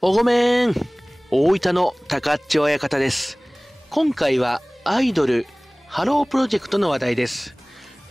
おごめん。大分の高っち親方です。今回はアイドルハロープロジェクトの話題です、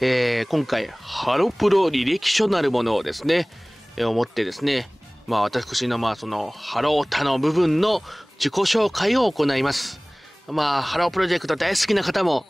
えー今回ハロプロ履歴書なるものをですね、えー思ってですねまあ私のまあそのハロヲタの部分の自己紹介を行います。まあハロープロジェクト大好きな方も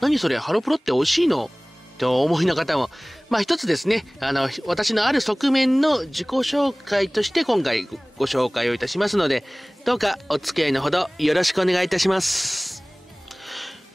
何それハロプロって美味しいの？と思いの方もまあ一つですねあの私のある側面の自己紹介として今回ごご紹介をいたしますのでどうかお付き合いのほどよろしくお願いいたします。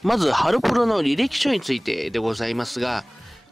まずハロプロの履歴書についてでございますが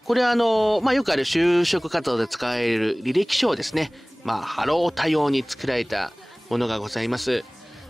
これはあの、まあ、よくある就職活動で使える履歴書をですね、まあ、ハロヲタ用に作られたものがございます。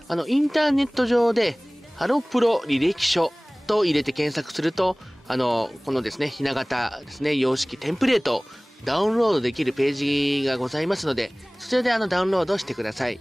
あのインターネット上でハロプロ履歴書と入れて検索するとあのこのですねひな形ですね様式テンプレートダウンロードできるページがございますのでそちらであのダウンロードしてください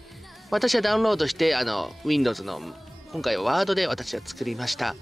私はダウンロードしてあの Windows の今回はワードで私は作りました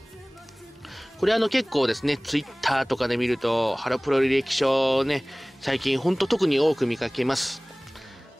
これあの結構ですね、ツイッターとかで見ると、ハロプロ履歴書をね、最近ほんと特に多く見かけます。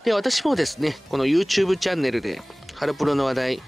で、私もですね、この YouTube チャンネルで、ハロプロの話題、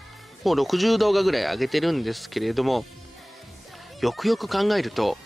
もう60動画ぐらい上げてるんですけれども、よくよく考えると、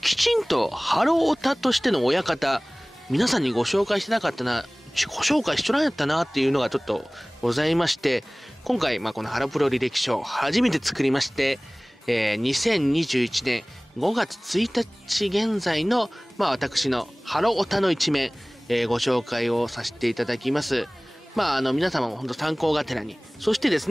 きちんとハロータとしての親方、皆さんにご紹介してなかったな、自己紹介しとらんやったなっていうのがちょっとございまして、今回、まあ、このハロプロ履歴書、初めて作りまして、えー2021年5月1日現在の、まあ、私のハロオタの一面、えーご紹介をさせていただきます。まあ、あの皆様も本当参考がてらにそしてです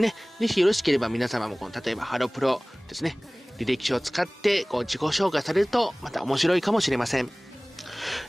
ねぜひよろしければ皆様もこの例えばハロプロですね履歴書を使ってこう自己紹介されるとまた面白いかもしれません。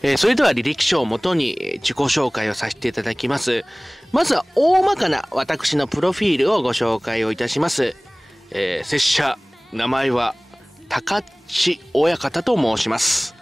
えーそれでは履歴書をもとに自己紹介をさせていただきます。まずは大まかな私のプロフィールをご紹介をいたします。えー拙者名前は高知親方と申します。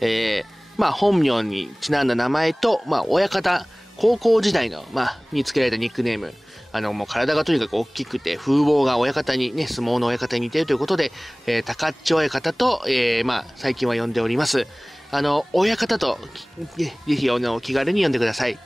えーまあ本名にちなんだ名前と、まあ親方、高校時代の、まあ、につけられたニックネーム。あの、もう体がとにかく大きくて、風貌が親方にね、相撲の親方に似てるということで、えー高知親方と、えーまあ、最近は呼んでおります。あの、親方と、ぜひ、あの、気軽に呼んでください。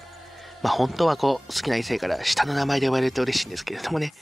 まあ、本当はこう、好きな異性から下の名前で呼ばれると嬉しいんですけれどもね。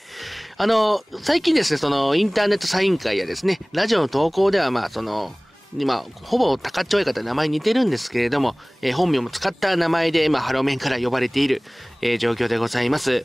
あの、最近ですね、その、インターネットサイン会やですね、ラジオの投稿では、まあ、その、まあ、ほぼ高っちょい方名前似てるんですけれども、えー本名も使った名前で、まあ、ハロメンから呼ばれている、えー状況でございます。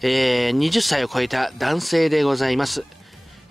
えー20歳を超えた男性でございます。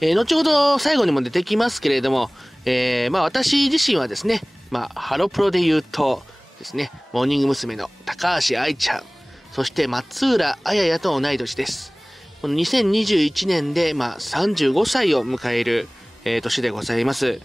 えー後ほど最後にも出てきますけれども、えーまあ、私自身はですね、まあ、ハロプロで言うとですね、モーニング娘。の高橋愛ちゃん、そして松浦綾也と同い年です。この2021年で、まあ、35歳を迎える、えー年でございます。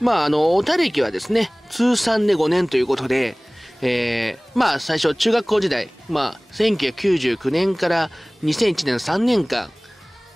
まあ、あの、おた歴はですね、通算で5年ということで、えーまあ、最初、中学校時代、まあ、1999年から2001年の3年間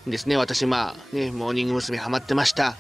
ですね、私、まあ、ね、モーニング娘。ハマってました。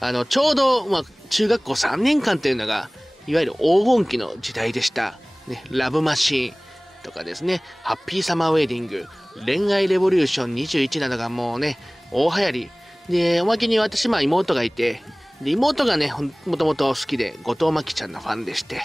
あの、ちょうど、まあ、中学校3年間というのが、いわゆる黄金期の時代でした。ね、ラブマシーンとかですね、ハッピーサマーウェディング、恋愛レボリューション21などがもうね、大流行り。で、おまけに私、まあ、妹がいて、で妹がね、もともと好きで、後藤真希ちゃんのファンでして、ま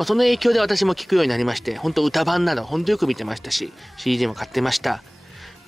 あ、その影響で私も聞くようになりまして、本当歌版など、本当よく見てましたし、CD も買ってました。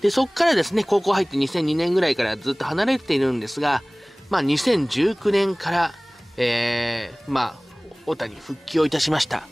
で、そっからですね、高校入って2002年ぐらいからずっと離れているんですが、まあ、2019年から、えー、まあ、小田に復帰をいたしました。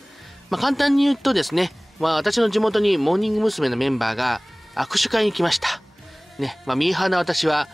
まあ、簡単に言うとですね、まあ、私の地元にモーニング娘。のメンバーが握手会に来ました。ね、まあ、ミーハーな私は、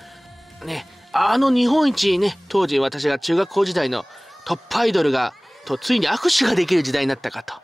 ね、あの日本一ね、当時私が中学校時代のトップアイドルが、とついに握手ができる時代になったかと。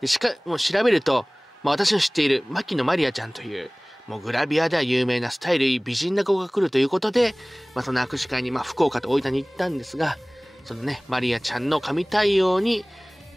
でしかも調べると、まあ、私の知っている牧野マリアちゃんという、もうグラビアでは有名なスタイルいい美人な子が来るということで、まあ、その握手会に、まあ、福岡と大分に行ったんですが、そのね、マリアちゃんの神対応に、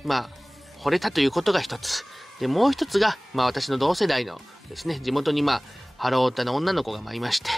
まあ、惚れたということが一つ。で、もう一つが、まあ、私の同世代のですね、地元に、まあ、ハロータの女の子がまあいまして、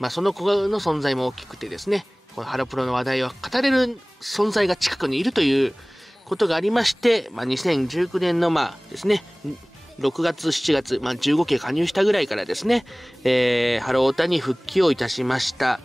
まあ、その子の存在も大きくてですね、このハロプロの話題を語れる存在が近くにいるということがありまして、まあ、2019年のまあですね、6月、7月、まあ、15期加入したぐらいからですね、えーハロータに復帰をいたしました。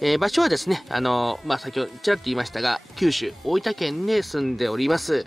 えー場所はですね、あのまあ、先ほどちらっと言いましたが、九州、大分県で住んでおります。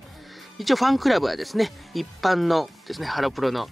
一応ファンクラブはですね、一般のですね、ハロプロの、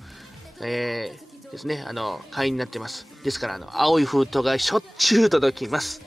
えーですね、あの、会員になってます。ですから、あの、青い封筒がしょっちゅう届きます。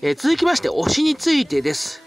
えー、続きまして、推しについてです。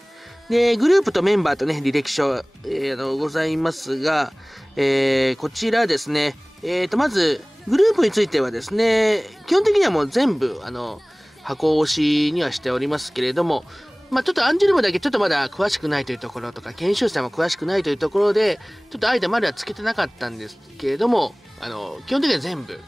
で、グループとメンバーとね、履歴書、えー、のございますが、えー、こちらですね、えー、と、まず、グループについてはですね、基本的にはもう全部、あの、箱押しにはしておりますけれども、まあ、ちょっとアンジュルムだけちょっとまだ詳しくないというところとか、研修生も詳しくないというところで、ちょっと間まではつけてなかったんですけれども、あの、基本的には全部、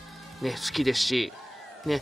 ね、好きですし、ね、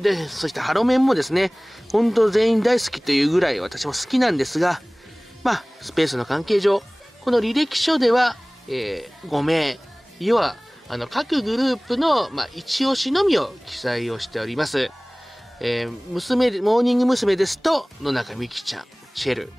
で、そしてハロメンもですね、本当全員大好きというぐらい私も好きなんですが、まあ、スペースの関係上、この履歴書では、えー、5名、要は、あの、各グループの、まあ、一押しのみを記載をしております。えー、娘、モーニング娘。ですと、野中美希ちゃん、ちぇる。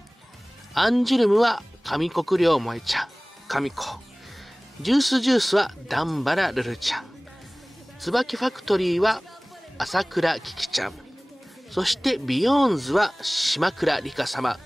アンジュルムは、上國料萌衣ちゃん、かみこ。 Juice=Juice は、段原瑠々ちゃん。つばきファクトリーは、浅倉樹々ちゃん。そして BEYOOOOONDS は島倉りか様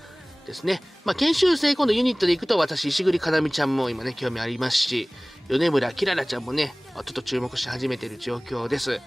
ですね。まあ、研修生今度ユニットで行くと私石栗奏美ちゃんも今ね興味ありますし米村姫良々ちゃんもねちょっと注目し始めてる状況です。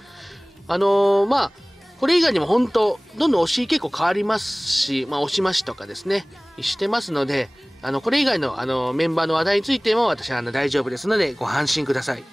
あのー、まあこれ以外にも本当、どんどん推し結構変わりますし、まあ、推し増しとかですね、してますので、あの、これ以外のあのメンバーの話題についても私はあの大丈夫ですので、ご安心ください。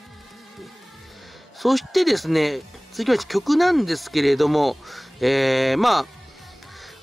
そしてですね、次は曲なんですけれども、えー、まあ、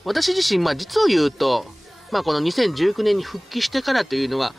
私自身、まあ、実を言うと、まあ、この2019年に復帰してからというのは、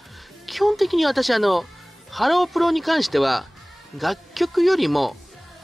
基本的に私、あの、ハロープロに関しては、楽曲よりも、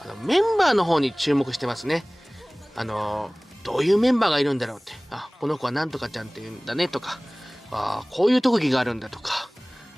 あのメンバーの方に注目してますね。あのどういうメンバーがいるんだろうってあこの子はなんとかちゃんって言うんだねとかあこういう特技があるんだとか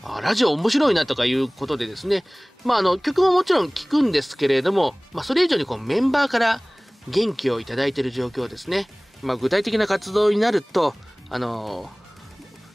あラジオ面白いなとかいうことでですね。まああの曲ももちろん聴くんですけれども、まあ、それ以上にこうメンバーから元気をいただいている状況ですね、まあ、具体的な活動になるとあの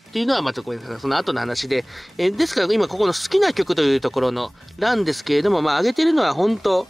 っていうのはまたごめんなさい。その後の話で、えですから今ここの好きな曲というところの欄ですけれどもまあ上げてるのは本当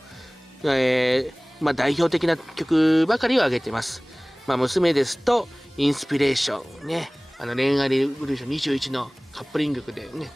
えーまあ、代表的な曲ばかりを挙げてます。まあ、娘ですと、インスピレーション、ね、あの恋愛レボリューション21のカップリング曲でね、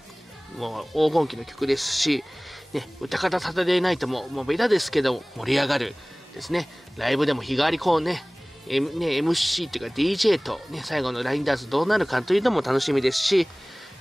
もう黄金期の曲ですし、ね、歌方サタデーナイトも、もうベタですけど盛り上がるですね。ライブでも日替わりこうね、M ね MC っていうか DJ と、ね、最後のラインダンスどうなるかというのも楽しみですし、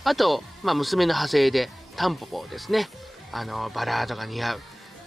あと、まあ、娘の派生で、タンポポですね。あの、バラードが似合う。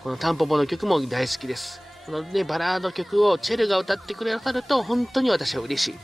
このタンポポの曲も大好きです。このね、バラード曲をチェルが歌ってくださると本当に私は嬉しい。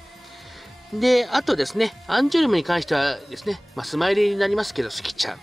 で、あとですね、アンジュルムに関してはですね、まあ、スマイリーになりますけど、好きちゃん。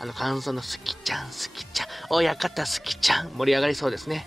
あの、感想の好きちゃん、好きちゃん、親方好きちゃん、盛り上がりそうですね。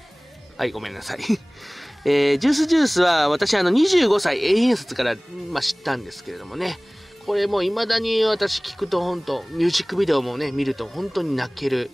はい、ごめんなさい。えー、ジュースジュースは私あの25歳永遠説から、まあ、知ったんですけれどもね、これもう未だに私聞くと本当、ミュージックビデオもね、見ると本当に泣ける。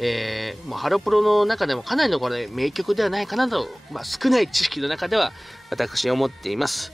えー、もうハロプロの中でもかなりのこれ名曲ではないかなと、まあ、少ない知識の中では私思っています。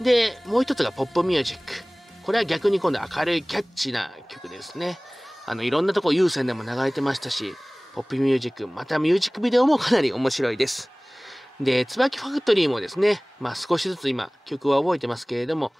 で、もう一つがポップミュージック。これは逆に今度明るいキャッチな曲ですね。あの、いろんなとこ有線でも流れてましたし、ポップミュージック、またミュージックビデオもかなり面白いです。で、椿ファクトリーもですね、まあ少しずつ今曲は覚えてますけれども、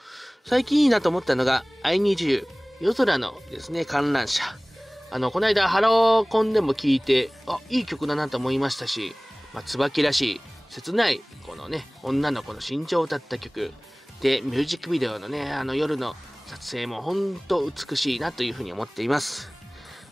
最近いいなと思ったのが、I Need You 夜空のですね、観覧車。あの、この間、ハローコンでも聴いて、あ、いい曲だなと思いましたし、まあ、椿らしい、切ない、このね、女の子の心情を歌った曲。で、ミュージックビデオのね、あの夜の撮影も本当美しいなというふうに思っています。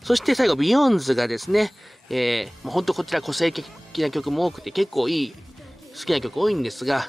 そして最後、 BEYOOOOONDS がですね、えー、もう本当こちら個性的な曲も多くて結構いい、好きな曲多いんですが、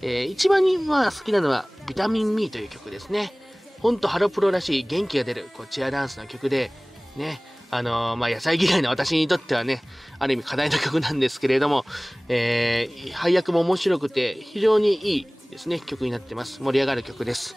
えー、一番にまあ好きなのはビタミン ME という曲ですね。ほんとハロプロらしい元気が出るこうチアダンスの曲で、ね、あのー、まあ、野菜嫌いな私にとってはね、ある意味課題の曲なんですけれども、えー、配役も面白くて、非常にいいですね、曲になってます。盛り上がる曲です。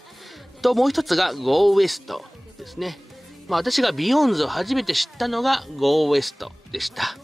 と、もう一つが Go West ですね。まあ、私が BEYOOOOONDS を初めて知ったのが Go West でした。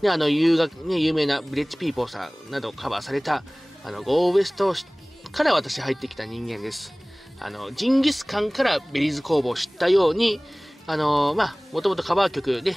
で、あの、洋楽、ね、有名な Village People さんなどカバーされた、あの、Go West から私入ってきた人間です。あの、ジンギスカンから Berryz工房を知ったように、あのー、まあ、もともとカバー曲で、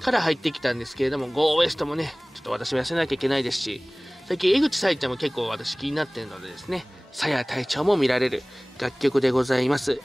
から入ってきたんですけれども、Go West もね、ちょっと私も痩せなきゃいけないですし、最近江口紗耶ちゃんも結構私気になってるのでですね、さや隊長も見られる楽曲でございます。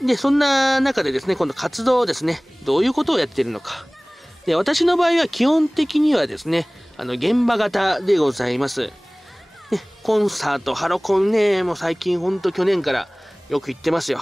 で、そんな中でですね、今度活動をですね、どういうことをやってるのか。で、私の場合は基本的にはですね、あの、現場型でございます。ね、コンサート、ハロコンね、もう最近ほんと去年からよく行ってますよ。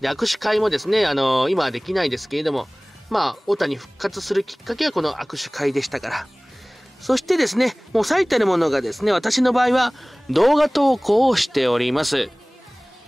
で、握手会もですね、あの今はできないですけれども、まあ、小谷復活するきっかけはこの握手会でしたから。そしてですね、もう最たるものがですね、私の場合は動画投稿をしております。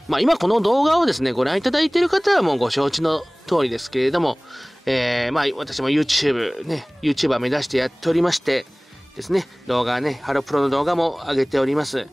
まあ、今この動画をですね、ご覧いただいている方はもうご承知の通りですけれども、えー、まあ、私も YouTube ね、YouTuber 目指してやっておりまして、ですね、動画ね、ハロプロの動画も上げております。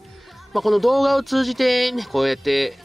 まあ、この動画を通じてね、こうやって、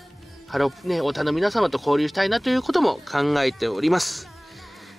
ハロ、ね、おたの皆様と交流したいなということも考えております。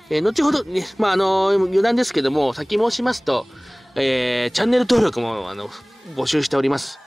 えー、後ほどね、まあ、あの、余談ですけども、先申しますと、えー、チャンネル登録も、あの、募集しております。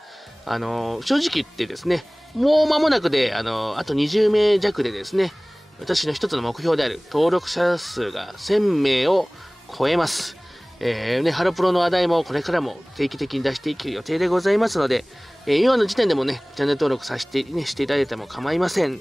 あの正直言ってですね、もう間もなくで、あのあと20名弱でですね、私の一つの目標である登録者数が1000名を超えます。えー、ね、ハロプロの話題もこれからも定期的に出していく予定でございますので、えー、今の時点でもね、チャンネル登録させて、ね、していただいても構いません。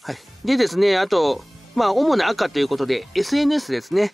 はい。でですね、あと、まあ、主な赤ということで、SNS ですね。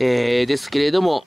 えー、ですけれども、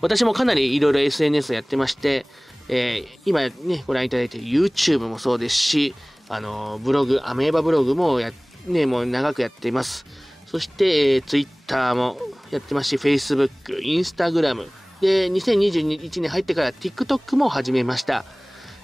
私もかなりいろいろ SNS やってまして、えー、今ね、ご覧いただいている YouTube もそうですし、あのブログ、アメーバブログもや、ね、もう長くやっています。そして、えー、Twitter もやってますし、Facebook、Instagram、で、2021年入ってから TikTok も始めました。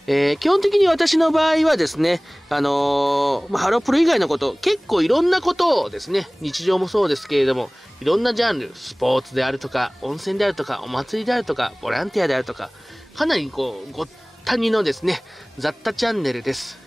えー、基本的に私の場合はですね、あのー、まあ、ハロプロ以外のこと、結構いろんなことをですね、日常もそうですけれども、いろんなジャンル、スポーツであるとか、温泉であるとか、お祭りであるとか、ボランティアであるとか、かなりこう、ごったにのですね、雑多チャンネルです。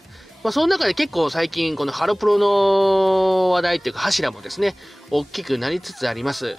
まあ、その中で結構最近、このハロプロの話題っていうか柱もですね、大きくなりつつあります。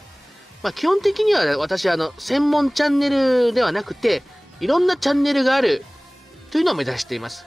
まあ、基本的には私、あの、専門チャンネルではなくて、いろんなチャンネルがあるというのを目指しています。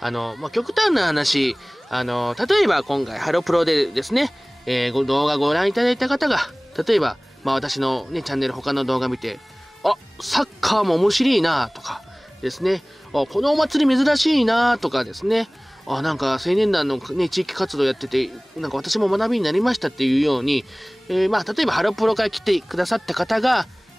あの、まあ、極端な話、あの、例えば今回ハロプロでですね、えー、動画ご覧いただいた方が、例えば、まあ、私のね、チャンネル他の動画見て、あ、サッカーも面白いなとかですね、あ、このお祭り珍しいなとかですね、あ、なんか青年団のね、地域活動やってて、なんか私も学びになりましたっていうように、えー、まあ、例えばハロプロから来てくださった方が、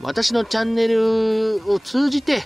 私のチャンネルを通じて、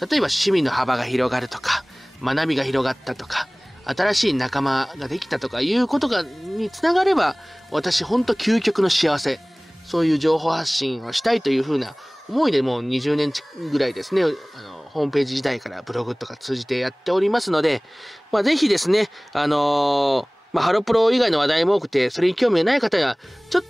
例えば趣味の幅が広がるとか、学びが広がったとか、新しい仲間ができたとかいうことがにつながれば、私ほんと究極の幸せ、そういう情報発信をしたいというふうな思いでもう20年ぐらいですね、あの、ホームページ時代からブログとか通じてやっておりますので、まあ、ぜひですね、あのー、まあ、ハロプロ以外の話題も多くて、それに興味がない方が、ちょっ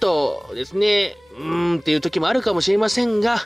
とですね、うーんっていう時もあるかもしれませんが、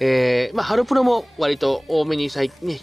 えー、まあ、ハロプロも割と多めに最、ね、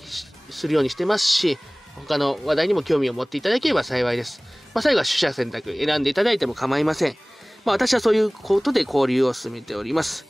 するようにしてますし、他の話題にも興味を持っていただければ幸いです。まあ、最後は取捨選択選んでいただいても構いません。まあ、私はそういうことで交流を進めております。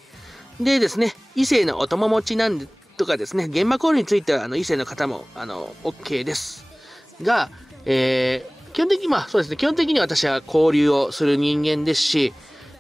でですね、異性のお友持ちなんでとかですね、現場交流についてはあの異性の方もあの OK です。が、えー、基本的に、まあそうですね、基本的に私は交流をする人間ですし、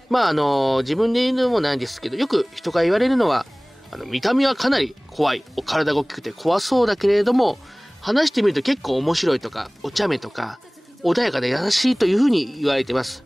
まああの、自分で言うのもないんですけど、よく人が言われるのは、あの見た目はかなり怖い、お体が大きくて怖そうだけれども、話してみると結構面白いとか、お茶目とか、穏やかで優しいというふうに言われてます。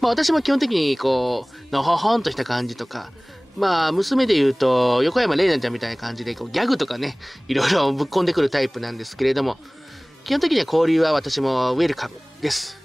まあ私も基本的にこう、のほほんとした感じとか、まあ娘で言うと、横山玲奈ちゃんみたいな感じでギャグとかね、いろいろぶっ込んでくるタイプなんですけれども、基本的には交流は私もウェルカムです。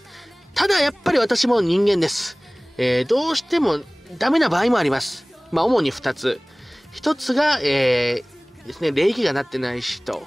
ただやっぱり私も人間です。えー、どうしてもダメな場合もあります。まあ主に2つ。1つが、えー、ですね、礼儀がなってない人。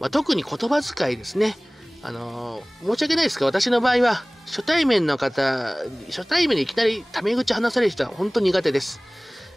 まあ、特に言葉遣いですね。あのー、申し訳ないですが、私の場合は、初対面の方、初対面にいきなりタメ口話される人は本当に苦手です。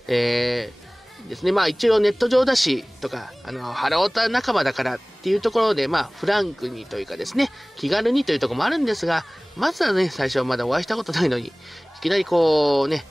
えー、ですね、まあ一応ネット上だしとか、あの、腹オタ仲間だからっていうところで、まあフランクにというかですね、気軽にというところもあるんですが、まずはね、最初はまだお会いしたことないのに、いきなりこうね、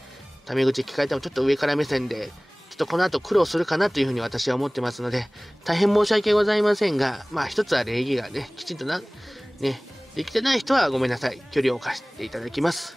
タメ口聞かれてもちょっと上から目線で、ちょっとこの後苦労するかなというふうに私は思ってますので、大変申し訳ございませんが、まあ一つは礼儀がね、きちんとな、ね、できてない人はごめんなさい。距離を置かせていただきます。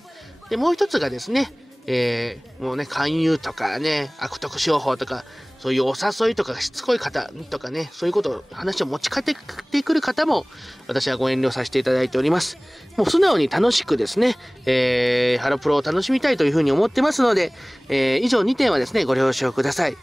で、もう一つがですね、えー、もうね、勧誘とかね、悪徳商法とか、そういうお誘いとかしつこい方とかね、そういうことを、話を持ち帰ってくる方も、私はご遠慮させていただいております。もう素直に楽しくですね、えー、ハロプロを楽しみたいというふうに思ってますので、えー、以上2点はですね、ご了承ください。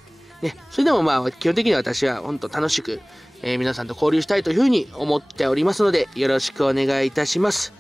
ね、それでもまあ、基本的には私は本当楽しく、えー、皆さんと交流したいというふうに思っておりますので、よろしくお願いいたします。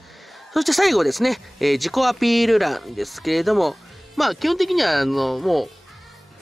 そして最後ですね、えー、自己アピール欄ですけれども、まあ基本的にはあのもう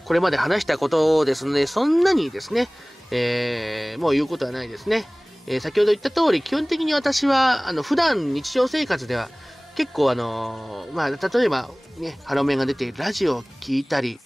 これまで話したことですので、そんなにですね、えー、もう言うことはないですね。えー、先ほど言った通り、基本的に私は、あの、普段日常生活では、結構あのー、まあ、例えば、ね、ハロメンが出てラジオを聞いたり、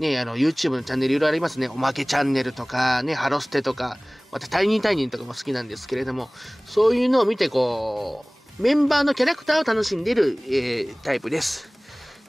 ね、あの、YouTube のチャンネルいろいろありますね。おまけチャンネルとか、ね、ハロステとか、またタイニータイニーとかも好きなんですけれども、そういうのを見て、こう、メンバーのキャラクターを楽しんでいる、えー、タイプです。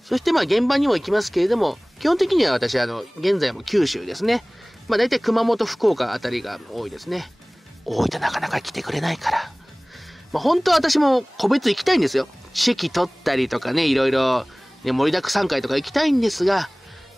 そしてまあ現場にも行きますけれども、基本的には私、あの、現在も九州ですね。まあ大体熊本、福岡あたりが多いですね。大分なかなか来てくれないから。まあ本当は私も個別行きたいんですよ。席取ったりとかね、いろいろ、ね、盛りだくさん会とか行きたいんですが、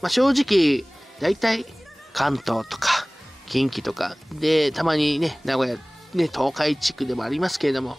まあ正直、大体関東とか近畿とかで、たまにね、名古屋、ね、東海地区でもありますけれども、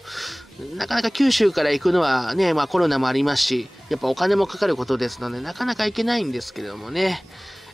なかなか九州から行くのはね、まあコロナもありますし、やっぱお金もかかることですので、なかなか行けないんですけれどもね。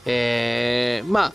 えー、まあ、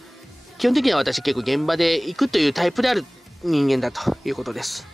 基本的には私結構現場で行くというタイプである人間だということです。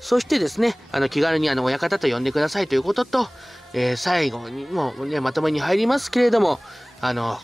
そしてですね、あの気軽にあの親方と呼んでくださいということと、えー、最後にもうね、まとめに入りますけれども、あの、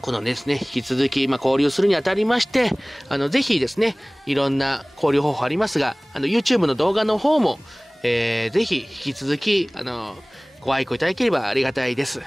このですね、引き続き、まあ、交流するにあたりまして、あの、ぜひですね、いろんな交流方法ありますが、あの、YouTube の動画の方も、えー、ぜひ引き続き、あの、ご愛顧いただければありがたいです。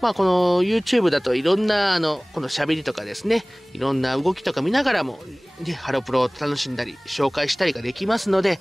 まあ、この YouTube だといろんな、あの、この喋りとかですね、いろんな動きとか見ながらも、ね、ハロプロを楽しんだり、紹介したりができますので、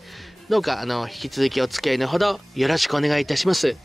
どうか、あの、引き続きお付き合いのほどよろしくお願いいたします。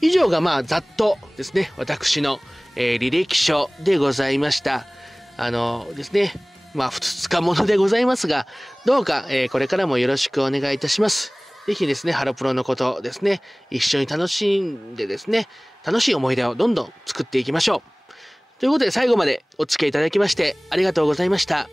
以上が、まあ、ざっとですね、私の、えー、履歴書でございました。あのですね、まあ、2日ものでございますが、どうか、えー、これからもよろしくお願いいたします。ぜひですね、ハロプロのことですね、一緒に楽しんでですね、楽しい思い出をどんどん作っていきましょう。ということで最後までお付き合いいただきましてありがとうございました。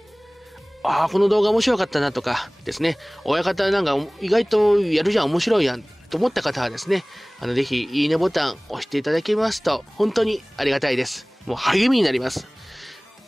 ああ、この動画面白かったなとかですね、親方なんか意外とやるじゃん面白いやんと思った方はですね、あのぜひいいねボタン押していただけますと本当にありがたいです。もう励みになります。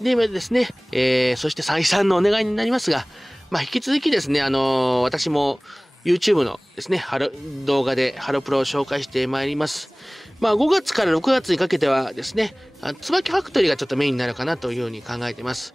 でですね、えー、そして再三のお願いになりますが、まあ、引き続きですね、あのー、私も YouTube のですね、ハロ動画でハロプロを紹介してまいります。まあ、5月から6月にかけてはですね、椿ファクトリーがちょっとメインになるかなというふうに考えてます。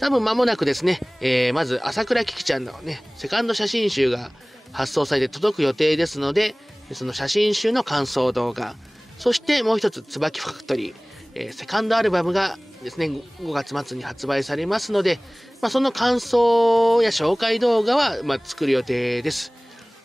多分間もなくですね、えー、まず朝倉キキちゃんのね、セカンド写真集が発送されて届く予定ですので、その写真集の感想動画、そしてもう一つ、椿ファクトリー、えー、セカンドアルバムがですね、5月末に発売されますので、まあ、その感想や紹介動画は、まあ、作る予定です。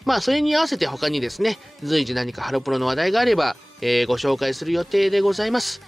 まあ、それに合わせて他にですね、随時何かハロプロの話題があれば、えー、ご紹介する予定でございます。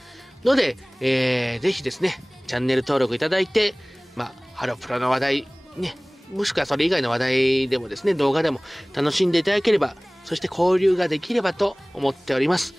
ので、えー、ぜひですね、チャンネル登録いただいて、ハロプロの話題、ね、もしくはそれ以外の話題でもですね、動画でも楽しんでいただければ、そして交流ができればと思っております。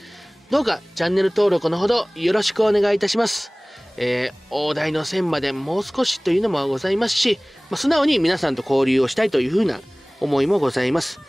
どうかチャンネル登録のほどよろしくお願いいたします。えー、大台の線までもう少しというのもございますし、まあ、素直に皆さんと交流をしたいというふうな思いもございます。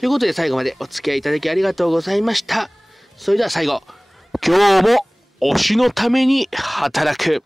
ということで最後までお付き合いいただきありがとうございました。それでは最後、今日も推しのために働く。